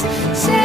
Say